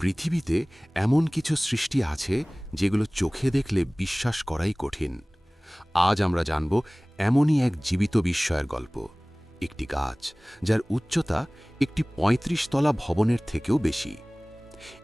পৃথিবীতে এমন কিছু সৃষ্টি আছে যেগুলো চোখে দেখলে বিশ্বাস করাই কঠিন। আজ আমরা জানব এমনই এক জীবিত বিস্ময়ের গল্প। একটি গাছ, যার উচ্চতা একটি ৩৫ তলা ভবনের থেকেও বেশি।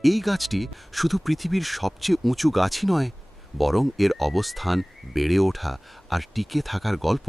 এই গাছটি শুধু পৃথিবীর সবচেয়ে উঁচু গাছই নয়, বরং এর অবস্থান, বেড়ে ওঠা আর টিকে থাকার গল্প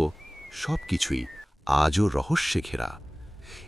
সব কিছুই আজও রহস্যে ঘেরা।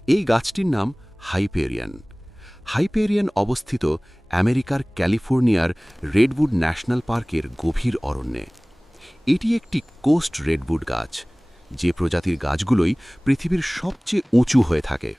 এই গাছটির নাম হাইপেরিয়ান। হাইপেরিয়ান অবস্থিত আমেরিকার ক্যালিফোর্নিয়ার রেডউড ন্যাশনাল পার্কের গভীর অরণ্যে। এটি একটি কোস্ট রেডউড গাছ, যে প্রজাতির গাছগুলোই পৃথিবীর সবচেয়ে উঁচু হয়ে থাকে।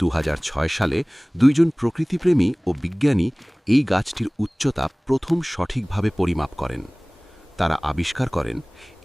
দু হাজার ছয় সালে দুইজন প্রকৃতিপ্রেমী ও বিজ্ঞানী এই গাছটির উচ্চতা প্রথম সঠিকভাবে পরিমাপ করেন। তারা আবিষ্কার করেন,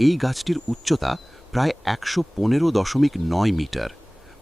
এই গাছটির উচ্চতা প্রায় একশো পনেরো দশমিক নয় মিটার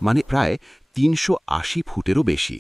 মানে প্রায় তিনশো আশি ফুটেরও বেশি।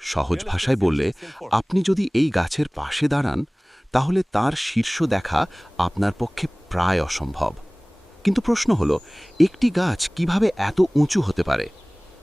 সহজ ভাষায় বললে, আপনি যদি এই গাছের পাশে দাঁড়ান, তাহলে তার শীর্ষ দেখা আপনার পক্ষে প্রায় অসম্ভব। কিন্তু প্রশ্ন হলো, একটি গাছ কীভাবে এত উঁচু হতে পারে?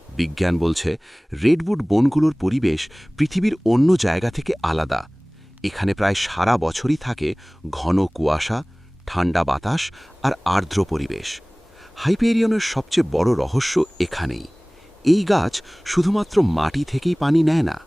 বিজ্ঞান বলছে, রেডউড বনগুলোর পরিবেশ পৃথিবীর অন্য জায়গা থেকে আলাদা। এখানে প্রায় সারা বছরই থাকে ঘন কুয়াশা, ঠান্ডা বাতাস আর আর্দ্র পরিবেশ। হাইপেরিয়নের সবচেয়ে বড় রহস্য এখানেই। এই গাছ শুধুমাত্র মাটি থেকেই পানি নেয় না,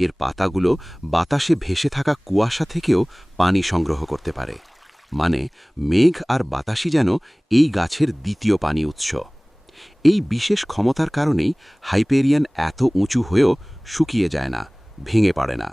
এর পাতাগুলো বাতাসে ভেসে থাকা কুয়াশা থেকেও পানি সংগ্রহ করতে পারে। মানে মেঘ আর বাতাসই যেন এই গাছের দ্বিতীয় পানি উৎস। এই বিশেষ ক্ষমতার কারণেই হাইপেরিয়ান এত উঁচু হয়েও শুকিয়ে যায় না, ভেঙে পড়ে না।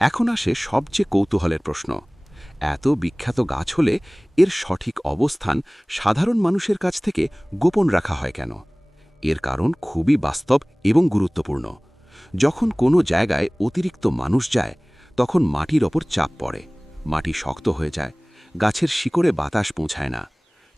এখন আসে সবচেয়ে কৌতূহলের প্রশ্ন। এত বিখ্যাত গাছ হলে এর সঠিক অবস্থান সাধারণ মানুষের কাছ থেকে গোপন রাখা হয় কেন? এর কারণ খুবই বাস্তব এবং গুরুত্বপূর্ণ। যখন কোনো জায়গায় অতিরিক্ত মানুষ যায়, তখন মাটির ওপর চাপ পড়ে। মাটি শক্ত হয়ে যায়, গাছের শিকড়ে বাতাস পৌঁছায় না।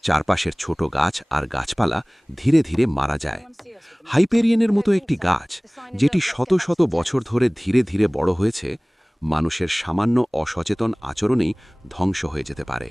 চারপাশের ছোট গাছ আর গাছপালা ধীরে ধীরে মারা যায়। হাইপেরিয়ানের মতো একটি গাছ, যেটি শত শত বছর ধরে ধীরে ধীরে বড় হয়েছে, মানুষের সামান্য অসচেতন আচরণেই ধ্বংস হয়ে যেতে পারে।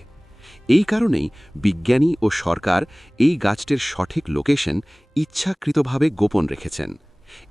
এই কারণেই বিজ্ঞানী ও সরকার এই গাছটির সঠিক লোকেশন ইচ্ছাকৃতভাবে গোপন রেখেছেন।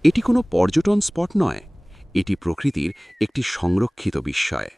এটি কোনো পর্যটন স্পট নয়, এটি প্রকৃতির একটি সংরক্ষিত বিস্ময়।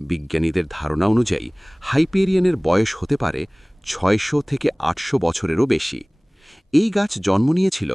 বিজ্ঞানীদের ধারণা অনুযায়ী হাইপেরিয়ানের বয়স হতে পারে ছয়শো থেকে আটশো বছরেরও বেশি। এই গাছ জন্ম নিয়েছিল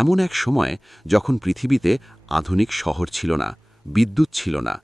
এমন এক সময় যখন পৃথিবীতে আধুনিক শহর ছিল না, বিদ্যুৎ ছিল না,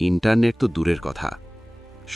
ইন্টারনেট তো দূরের কথা।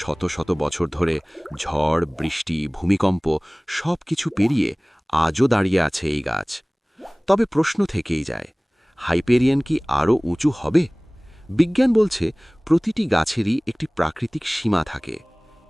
শত শত বছর ধরে ঝড়, বৃষ্টি, ভূমিকম্প সব কিছু পেরিয়ে আজও দাঁড়িয়ে আছে এই গাছ। তবে প্রশ্ন থেকেই যায়, হাইপেরিয়ান কি আরও উঁচু হবে? বিজ্ঞান বলছে প্রতিটি গাছেরই একটি প্রাকৃতিক সীমা থাকে।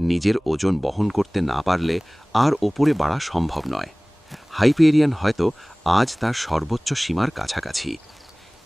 নিজের ওজন বহন করতে না পারলে আর ওপরে বাড়া সম্ভব নয়। হাইপেরিয়ান হয়তো আজ তার সর্বোচ্চ সীমার কাছাকাছি।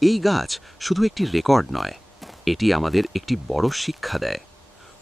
এই গাছ শুধু একটি রেকর্ড নয়, এটি আমাদের একটি বড় শিক্ষা দেয়।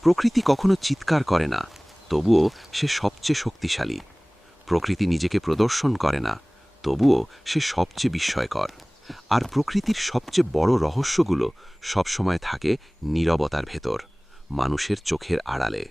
প্রকৃতি কখনো চিৎকার করে না, তবুও সে সবচেয়ে শক্তিশালী। প্রকৃতি নিজেকে প্রদর্শন করে না, তবুও সে সবচেয়ে বিস্ময়কর। আর প্রকৃতির সবচেয়ে বড় রহস্যগুলো সবসময় থাকে নীরবতার ভেতর, মানুষের চোখের আড়ালে।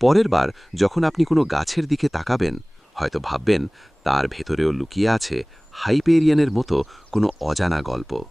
পরের বার যখন আপনি কোনো গাছের দিকে তাকাবেন, হয়তো ভাববেন, তার ভেতরেও লুকিয়ে আছে হাইপেরিয়ানের মতো কোনো অজানা গল্প।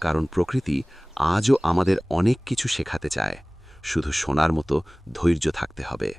কারণ প্রকৃতি আজও আমাদের অনেক কিছু শেখাতে চায়। শুধু শোনার মতো ধৈর্য থাকতে হবে।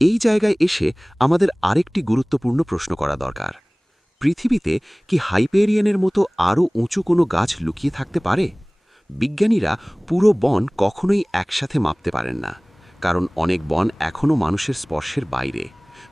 এই জায়গায় এসে আমাদের আরেকটি গুরুত্বপূর্ণ প্রশ্ন করা দরকার। পৃথিবীতে কি হাইপেরিয়ানের মতো আরও উঁচু কোনো গাছ লুকিয়ে থাকতে পারে? বিজ্ঞানীরা পুরো বন কখনোই একসাথে মাপতে পারেন না, কারণ অনেক বন এখনও মানুষের স্পর্শের বাইরে।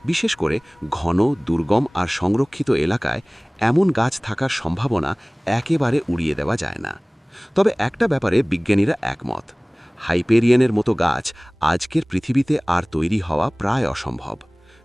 বিশেষ করে ঘন, দুর্গম আর সংরক্ষিত এলাকায় এমন গাছ থাকার সম্ভাবনা একেবারে উড়িয়ে দেওয়া যায় না। তবে একটা ব্যাপারে বিজ্ঞানীরা একমত হাইপেরিয়ানের মতো গাছ আজকের পৃথিবীতে আর তৈরি হওয়া প্রায় অসম্ভব।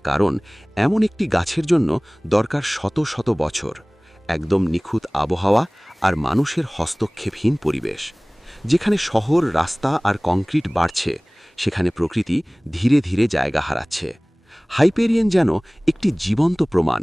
কারণ এমন একটি গাছের জন্য দরকার শত শত বছর, একদম নিখুঁত আবহাওয়া আর মানুষের হস্তক্ষেপহীন পরিবেশ। যেখানে শহর, রাস্তা আর কংক্রিট বাড়ছে, সেখানে প্রকৃতি ধীরে ধীরে জায়গা হারাচ্ছে। হাইপেরিয়ান যেন একটি জীবন্ত প্রমাণ।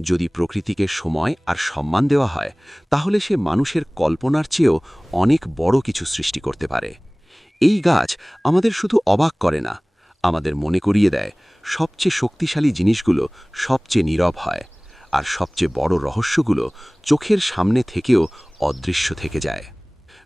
যদি প্রকৃতিকে সময় আর সম্মান দেওয়া হয়, তাহলে সে মানুষের কল্পনার চেয়েও অনেক বড় কিছু সৃষ্টি করতে পারে। এই গাছ আমাদের শুধু অবাক করে না, আমাদের মনে করিয়ে দেয় সবচেয়ে শক্তিশালী জিনিসগুলো সবচেয়ে নীরব হয় আর সবচেয়ে বড় রহস্যগুলো চোখের সামনে থেকেও অদৃশ্য থেকে যায়।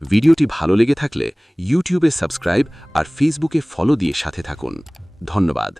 ভিডিওটি ভালো লেগে থাকলে ইউটিউবে সাবস্ক্রাইব আর ফেসবুকে ফলো দিয়ে সাথে থাকুন। ধন্যবাদ।